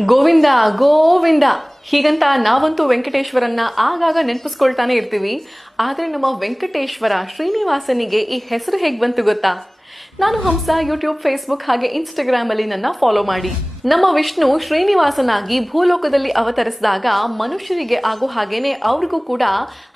ಗೋವಿಂದ ಗೋವಿಂದ. ಹೀಗಂತ ನಾವಂತೂ ವೆಂಕಟೇಶ್ವರನ್ನ ಆಗಾಗ ನೆನಪಿಸ್ಕೊಳ್ತಾನೆ ಇರ್ತೀವಿ. ಆದ್ರೆ ನಮ್ಮ ವೆಂಕಟೇಶ್ವರ ಶ್ರೀನಿವಾಸನಿಗೆ ಈ ಹೆಸರು ಹೇಗೆ ಬಂತು ಗೊತ್ತಾ? ನಾನು ಹಂಸ, ಯೂಟ್ಯೂಬ್, ಫೇಸ್ಬುಕ್ ಹಾಗೆ ಇನ್ಸ್ಟಾಗ್ರಾಮ್ ಅಲ್ಲಿ ನನ್ನ ಫಾಲೋ ಮಾಡಿ. ನಮ್ಮ ವಿಷ್ಣು ಶ್ರೀನಿವಾಸನಾಗಿ ಭೂಲೋಕದಲ್ಲಿ ಅವತರಿಸಿದಾಗ ಮನುಷ್ಯರಿಗೆ ಆಗೋ ಹಾಗೇನೆ ಅವ್ರಿಗೂ ಕೂಡ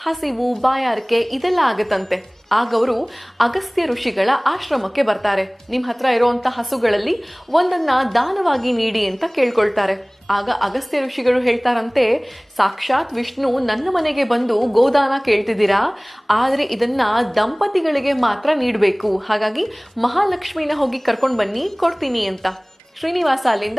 ಹಸಿವು, ಬಾಯಾರಿಕೆ ಇದೆಲ್ಲ ಆಗತ್ತಂತೆ. ಆಗ ಅವರು ಅಗಸ್ತ್ಯ ಋಷಿಗಳ ಆಶ್ರಮಕ್ಕೆ ಬರ್ತಾರೆ. ನಿಮ್ಮ ಹತ್ರ ಇರುವಂತ ಹಸುಗಳಲ್ಲಿ ಒಂದನ್ನ ದಾನವಾಗಿ ನೀಡಿ ಅಂತ ಕೇಳ್ಕೊಳ್ತಾರೆ. ಆಗ ಅಗಸ್ತ್ಯ ಋಷಿಗಳು ಹೇಳ್ತಾರಂತೆ, ಸಾಕ್ಷಾತ್ ವಿಷ್ಣು ನನ್ನ ಮನೆಗೆ ಬಂದು ಗೋದಾನ ಕೇಳ್ತಿದ್ದೀರಾ? ಆದರೆ ಇದನ್ನ ದಂಪತಿಗಳಿಗೆ ಮಾತ್ರ ನೀಡಬೇಕು. ಹಾಗಾಗಿ ಮಹಾಲಕ್ಷ್ಮಿನ ಹೋಗಿ ಕರ್ಕೊಂಡು ಬನ್ನಿ, ಕೊಡ್ತೀನಿ ಅಂತ ಶ್ರೀನಿವಾಸ ಅಲ್ಲಿಂದ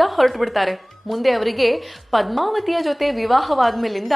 ಹೊರಟು ಬಿಡ್ತಾರೆ ಮುಂದೆ ಅವರಿಗೆ ಪದ್ಮಾವತಿಯ ಜೊತೆ ವಿವಾಹವಾದ ಮೇಲಿಂದ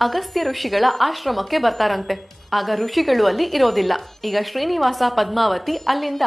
ಅಗಸ್ತ್ಯ ಋಷಿಗಳ ಆಶ್ರಮಕ್ಕೆ ಬರ್ತಾರಂತೆ. ಆಗ ಋಷಿಗಳು ಅಲ್ಲಿ ಇರೋದಿಲ್ಲ. ಈಗ ಶ್ರೀನಿವಾಸ, ಪದ್ಮಾವತಿ ಅಲ್ಲಿಂದ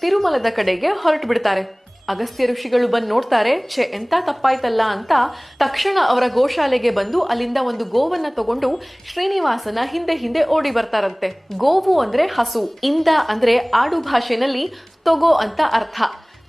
ತಿರುಮಲದ ಕಡೆಗೆ ಹೊರಟು ಬಿಡ್ತಾರೆ ಅಗಸ್ತ್ಯ ಋಷಿಗಳು ಬಂದು ನೋಡ್ತಾರೆ, ಛೆ, ಎಂತ ತಪ್ಪಾಯ್ತಲ್ಲ ಅಂತ ತಕ್ಷಣ ಅವರ ಗೋಶಾಲೆಗೆ ಬಂದು ಅಲ್ಲಿಂದ ಒಂದು ಗೋವನ್ನ ತಗೊಂಡು ಶ್ರೀನಿವಾಸನ ಹಿಂದೆ ಹಿಂದೆ ಓಡಿ ಬರ್ತಾರಂತೆ. ಗೋವು ಅಂದ್ರೆ ಹಸು, ಇಂದ ಅಂದ್ರೆ ಆಡು ಭಾಷೆನಲ್ಲಿ ತೊಗೋ ಅಂತ ಅರ್ಥ.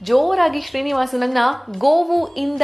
ಜೋರಾಗಿ ಶ್ರೀನಿವಾಸನನ್ನ ಗೋವು ಇಂದ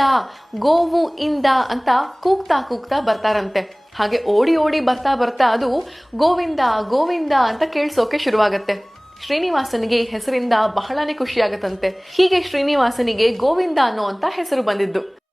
ಗೋವು ಇಂದ ಅಂತ ಕೂಗ್ತಾ ಕೂಗ್ತಾ ಬರ್ತಾರಂತೆ. ಹಾಗೆ ಓಡಿ ಓಡಿ ಬರ್ತಾ ಬರ್ತಾ ಅದು ಗೋವಿಂದ ಗೋವಿಂದ ಅಂತ ಕೇಳಿಸೋಕೆ ಶುರುವಾಗತ್ತೆ. ಶ್ರೀನಿವಾಸನಿಗೆ ಹೆಸರಿಂದ ಬಹಳನೇ ಖುಷಿಯಾಗತ್ತಂತೆ. ಹೀಗೆ ಶ್ರೀನಿವಾಸನಿಗೆ ಗೋವಿಂದ ಅನ್ನೋ ಅಂತ ಹೆಸರು ಬಂದಿದ್ದು.